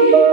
Come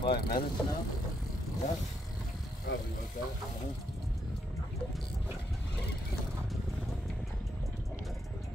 five minutes now? Yeah. Probably like that.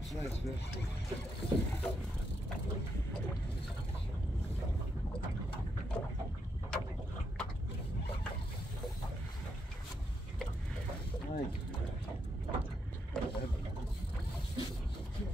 It's nice fish.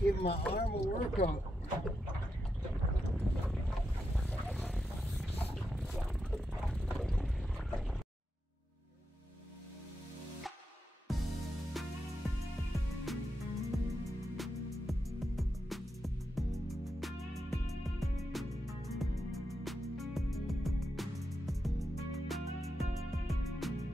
Give my arm a workout.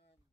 Yeah,